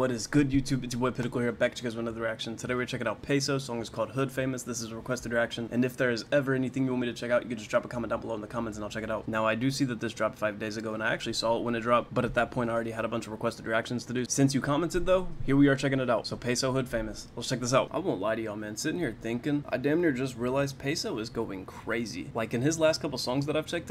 What is good, YouTube? It's your boy Appitical here, back to you guys with another reaction. Today we're checking out Peysoh. Song is called Hood Famous. This is a requested reaction. And if there is ever anything you want me to check out, you can just drop a comment down below in the comments and I'll check it out. Now, I do see that this dropped five days ago and I actually saw it when it dropped, but at that point I already had a bunch of requested reactions to do. Since you commented though, here we are checking it out. So Peysoh Hood Famous. Let's check this out. I won't lie to y'all, man. Sitting here thinking, I damn near just realized Peysoh is going crazy. Like in his last couple songs that I've checked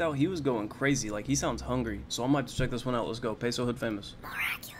out, he was going crazy. Like he sounds hungry. So I might have to check this one out. Let's go. Peysoh Hood Famous. Miraculous.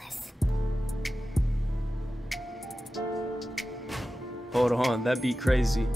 Hold on, that'd be crazy.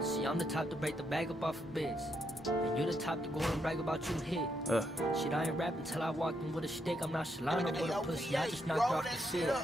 See, I'm the type to break the bag up off of bitch. And you the type to go and brag about you hit. Uh, Shit, I ain't rapping till I walk in with a stick. I'm not Shalana with a pussy. I just knocked her off the sit.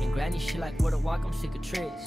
And granny shit like where to walk, I'm sick of tricks.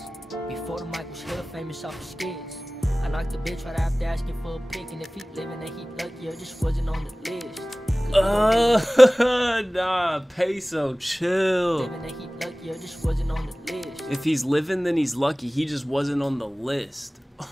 Before the mic was still famous off the skids. I knocked the bitch right after asking for a pick. And if he living, then he lucky. I just wasn't on the list. Uh, nah, Peysoh, chill. He lucky. I just wasn't on the list. If he's living, then he's lucky. He just wasn't on the list.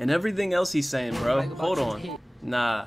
And everything else he's saying, bro. Hold on. Nah.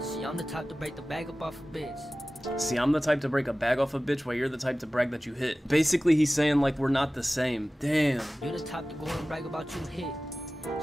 See, I'm the type to break the bag up off a bitch. See, I'm the type to break a bag off a bitch while you're the type to brag that you hit. Basically, he's saying, like, we're not the same. Damn. You the type to go and brag about you hit.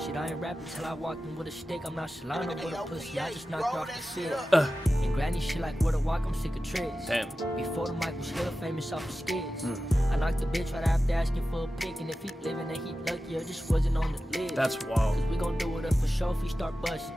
Shit, I ain't rapping till I walk in with a stick. I'm not Shalana with a pussy. I just knocked her off the sit. Uh, And granny shit like where to walk, I'm sick of tricks. damn. Before the mic was still famous off the skids. Mm. I knocked the bitch right after asking for a pick. And if he living, then he lucky. I just wasn't on the list. That's wild. Cause we gon' do it up for sure if we start busting.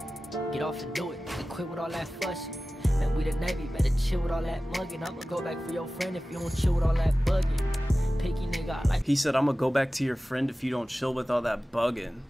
Get off and do it. And quit with all that fussing. Man, we the Navy, better chill with all that mugging. I'ma go back for your friend if you don't chill with all that bugging. Picky nigga, I like He said, I'm gonna go back to your friend if you don't chill with all that bugging.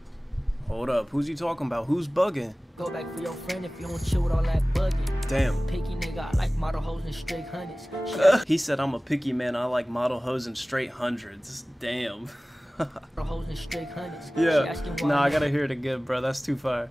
Hold up. Who's he talking about? Who's bugging? go back for your friend if you don't chill with all that bugging. Damn. Picky nigga, I like model hoes and straight hundreds. Shit, He said, I'm a picky man. I like model hoes and straight hundreds. Damn. model hoes and straight hundreds. Yeah. Nah, I gotta hear it again, bro. That's too far.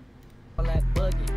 all that bugging.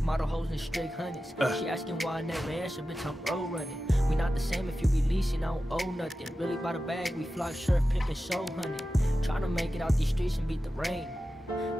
Model hoes and straight hundreds. Ugh. She asking why I never answer, bitch, I'm road running. We not the same if you be leasing, I don't owe nothing. Really by the bag, we fly surf, pimpin' soul hunting. Trying to make it out these streets and beat the rain.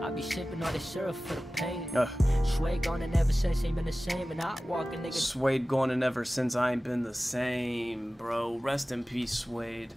I be sipping all this syrup for the pain. Uh, Swag on and ever since ain't been the same. And I walk a nigga Suede going and ever since I ain't been the same, bro. Rest in peace, Suede.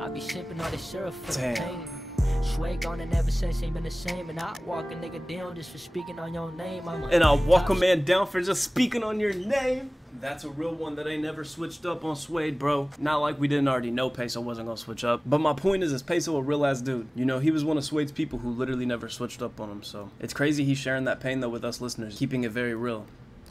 I be sipping all this syrup for Damn. the pain. Swag on and ever since ain't been the same. And I walk a nigga down just for speaking on your name. I'm a And I'll walk a man down for just speaking on your name. That's a real one that ain't never switched up on Suede, bro. Not like we didn't already know Peysoh wasn't gonna switch up. But my point is, is Peysoh a real ass dude? You know, he was one of Suede's people who literally never switched up on him. So it's crazy he's sharing that pain though with us listeners, keeping it very real.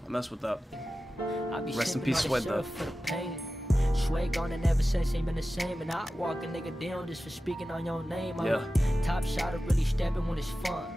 I mess with that. Rest in sipping peace, all this Suede, though. Syrup for the pain. Swag on and ever since ain't been the same. And I walk a nigga down just for speaking on your name. I'm Yeah. a top shot of really stepping when it's fun.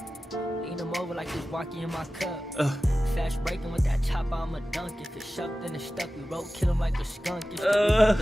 Lean him over like this walkie in my cup. Ugh. Fast breaking with that chop, I'ma dunk. If it's shucked, then it's stuck. We roll, kill him like a skunk. It's Uh.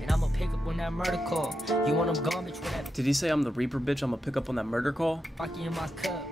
And I'ma pick up on that murder call. You want them garbage with that Did he say I'm the Reaper bitch? I'm gonna pick up on that murder call? Rocky in my cup.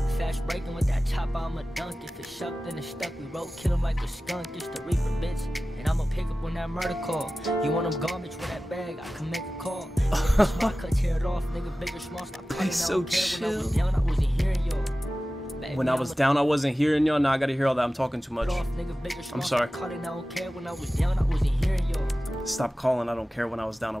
Fast breaking with that chop, I'ma dunk. If it's shucked, then it's stuck. We roll, kill him like a skunk. It's the Reaper, bitch. And I'ma pick up on that murder call. You want them garbage with that bag? I can make a call. Small, cut, it off. Nigga, big or small, stop. I so don't. When I was chill. down, I wasn't hearing y'all. Baby, When I was down, I wasn't hearing y'all. Now I gotta hear all that. I'm talking too much. cut off, nigga, big or small, sorry. stop calling. I don't care. When I was down, I wasn't hearing y'all. Stop calling. I don't care. When I was down, I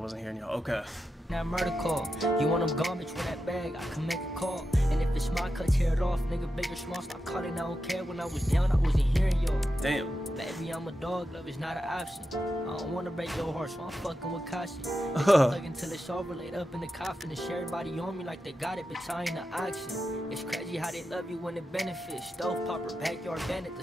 wasn't hearing y'all. Okay. That murder call. You want them garbage with that bag? I can make a call. And if it's my cut, tear it off. Nigga, big or small, stop calling. I don't care. When I was down, I wasn't hearing y'all. Damn. Baby, I'm a dog, love is not an option. I don't wanna break your heart, so I'm fucking with caution. Plug until it's over, laid up in the coffin, and share everybody on me like they got it, but I ain't an auction. It's crazy how they love you when it benefits. Stove popper, backyard bandit, the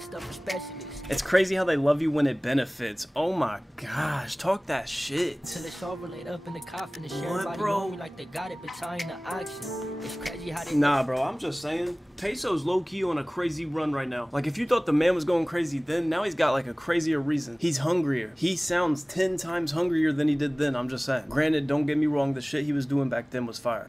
stuff for specialists. It's crazy how they love you when it benefits. Oh my gosh, talk that shit. Till it's over, laid up in the coffin, and share Bro? like they got it, but I ain't an auction. It's crazy how they Nah, bro, I'm just saying. Peysoh's low key on a crazy run right now. Like, if you thought the man was going crazy then, now he's got like a crazier reason. He's hungrier. He sounds 10 times hungrier than he did then. I'm just saying. Granted, don't get me wrong, the shit he was doing back then was fire.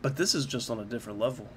But this is just on a different level.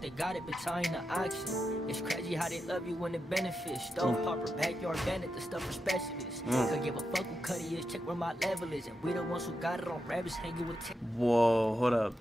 They got it, but ain't an auction. It's crazy how they love you when it benefits. Stove popper, backyard bandit, the stuff for specialists. Mm. Could give a fuck who Cuddy is, check where my level is. And we the ones who got it on rabbits hanging with Whoa, hold up.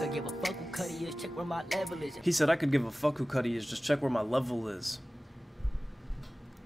Could give a fuck who Cuddy is, check where my level is. He said I could give a fuck who Cuddy is, just check where my level is.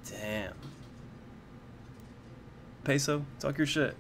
Damn. Peysoh, talk your shit.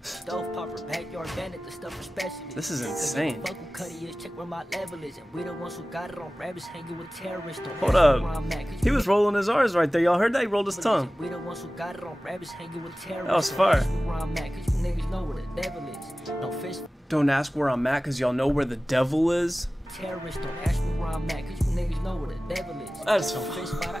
Stove popper, backyard bandit, the stuff for. This is insane. Fuck who Cuddy is, check where my level is. And we the ones who got it on rabbits hanging with terrorists. Hold up. I'm at, 'cause He you was rolling his R's right there. Y'all heard that? He rolled his tongue. We the ones who got it on rabbits hanging with terrorists. was Don't fire. ask where I'm at, 'cause you niggas know where the devil is. No fish Don't ask where I'm at because y'all know where the devil is. terrorists. Don't ask me where I'm at, 'cause you niggas know where the devil is. That's no f- fish I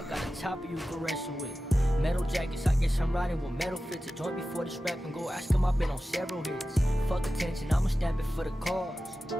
got a chopper you can wrestle with. Metal jackets, I guess I'm riding with metal fits. A joint before this rap and go ask him, I've been on several hits. Fuck attention, I'ma stamp it for the cause.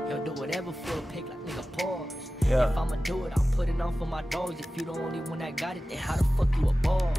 He'll do whatever for a pick, like nigga pause. Yeah. If I'ma do it, I'll put it on for my dogs. If you the only one that got it, then how the fuck you a boss?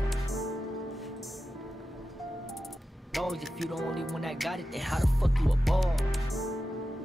Dogs, if you the only one that got it, then how the fuck you a boss?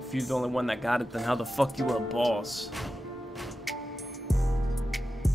If you're the only one that got it, then how the fuck you a boss?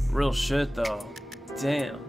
Real shit though. Damn.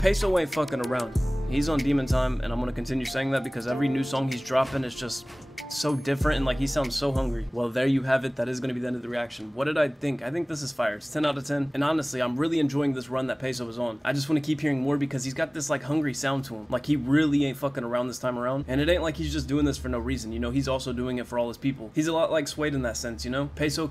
Peysoh ain't fucking around. He's on Demon Time, and I'm gonna continue saying that because every new song he's dropping is just so different and like he sounds so hungry. Well, there you have it. That is gonna be the end of the reaction. What did I think? I think this is fire. It's 10 out of 10. And honestly, I'm really enjoying this run that Peysoh was on. I just want to keep hearing more because he's got this like hungry sound to him. Like he really ain't fucking around this time around. And it ain't like he's just doing this for no reason. You know, he's also doing it for all his people. He's a lot like Suede in that sense, you know? Peysoh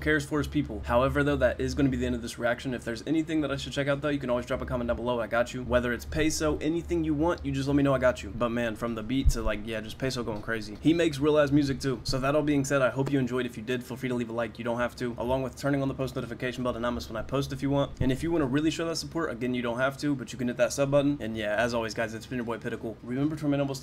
cares for his people. However, though, that is going to be the end of this reaction. If there's anything that I should check out, though, you can always drop a comment down below. I got you. Whether it's Peysoh, anything you want, you just let me know I got you. But man, from the beat to like, yeah, just Peysoh going crazy. He makes real ass music too. So that all being said, I hope you enjoyed. If you did, feel free to leave a like. You don't have to. Along with turning on the post notification bell to not miss when I post if you want. And if you want to really show that support, again, you don't have to, but you can hit that sub button. And yeah, as always, guys, it's been your boy Appitical. Remember to remain almost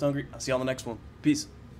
hungry. I'll see you on the next one. Peace.